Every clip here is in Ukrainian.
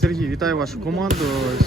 Сергій, вітаю вашу команду.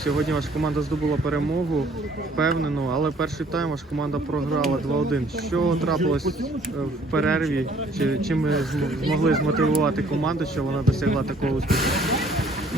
Сьогодні ваша команда здобула перемогу, впевнену, але перший тайм ваша команда програла 2-1. Що трапилось е, в перерві? Чи чим зм- змогли змотивувати команду, що вона досягла такого успіху?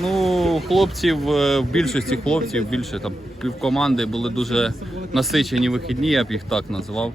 Ну, хлопців, е, в більшості хлопців, більше там півкоманди були дуже насичені вихідні, я б їх так назвав.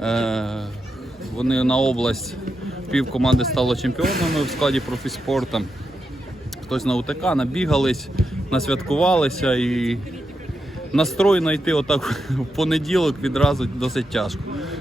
Е, вони на область півкоманди стало чемпіонами в складі профіспорту. Хтось на УТК набігались, насвяткувалися і настрой знайти отак в понеділок відразу досить тяжко.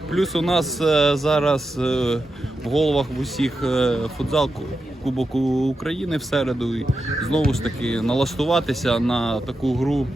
Плюс у нас е, зараз е, в головах в усіх е, футзал Кубок України в середу. І знову ж таки налаштуватися на таку гру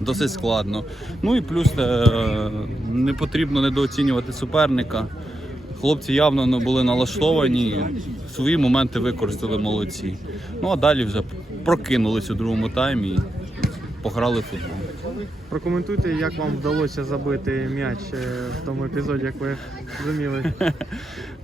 досить складно. Ну і плюс не потрібно недооцінювати суперника. Хлопці явно були налаштовані, свої моменти використали молодці. Ну а далі вже прокинулись у другому таймі і пограли в футбол. Прокоментуйте, як вам вдалося забити м'яч е, в тому епізоді, як ви зуміли.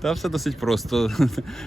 Та все досить просто.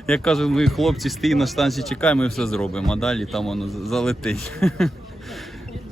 Як кажуть, ми хлопці стій на станції чекаємо і все зробимо, а далі там воно залетить.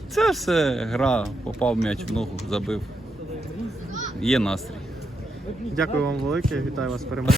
Це все гра, попав м'яч в ногу, забив. Є настрій. Дякую вам велике, вітаю вас з перемогою.